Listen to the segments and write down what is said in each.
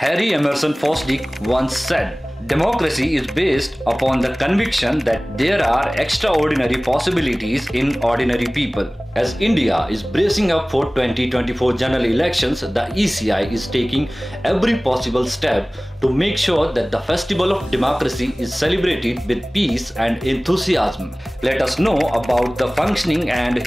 Harry Emerson Fosdick once said, Democracy is based upon the conviction that there are extraordinary possibilities in ordinary people. As India is bracing up for 2024 general elections, the ECI is taking every possible step to make sure that the festival of democracy is celebrated with peace and enthusiasm. Let us know about the functioning and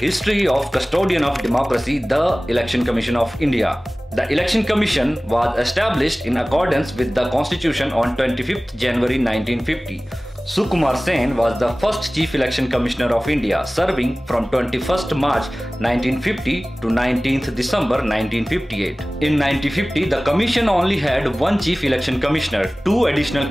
history of custodian of democracy, the Election Commission of India. The Election Commission was established in accordance with the Constitution on 25th January 1950. Sukumar Sen was the first Chief Election Commissioner of India, serving from 21st March 1950 to 19th December 1958. In 1950, the Commission only had one Chief Election Commissioner. Two additional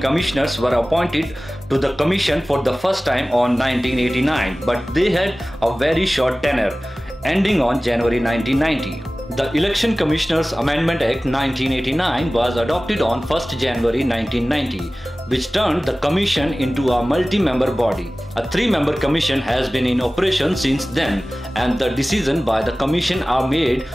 commissioners were appointed to the Commission for the first time on 1989, but they had a very short tenure, ending on January 1990. The Election Commissioners Amendment Act 1989 was adopted on 1st January 1990, which turned the Commission into a multi-member body. A three-member commission has been in operation since then, and the decision by the Commission are made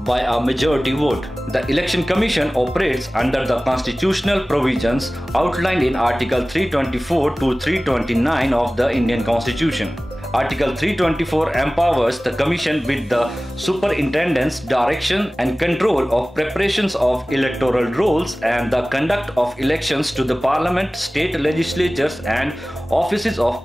by a majority vote. The Election Commission operates under the constitutional provisions outlined in Article 324 to 329 of the Indian Constitution. Article 324 empowers the Commission with the superintendent's direction and control of preparations of electoral rolls and the conduct of elections to the Parliament, state legislatures and offices of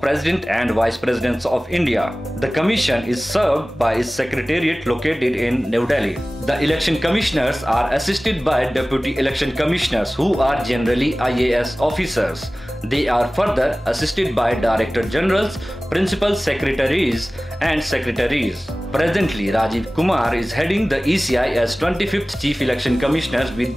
President and Vice Presidents of India. The Commission is served by its secretariat located in New Delhi. The election commissioners are assisted by deputy election commissioners who are generally IAS officers. They are further assisted by Director Generals, Principal Secretaries and Secretaries. Presently, Rajiv Kumar is heading the ECI as 25th Chief Election Commissioner with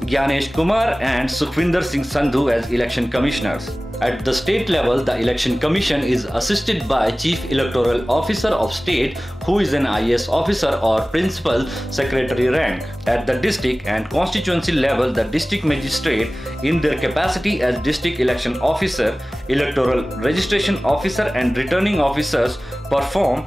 Gyanesh Kumar and Sukhvinder Singh Sandhu as Election Commissioners. At the state level, the Election Commission is assisted by Chief Electoral Officer of State who is an IAS officer or Principal Secretary rank. At the district and constituency level, the district magistrate in their capacity as district election officer, electoral registration officer and returning officers perform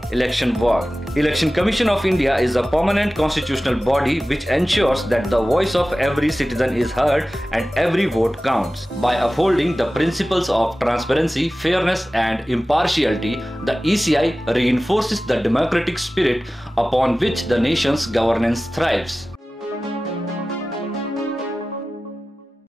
election work. Election Commission of India is a permanent constitutional body which ensures that the voice of every citizen is heard and every vote counts. By upholding the principles of transparency, fairness and impartiality, the ECI reinforces the democratic spirit upon which the nation's governance thrives.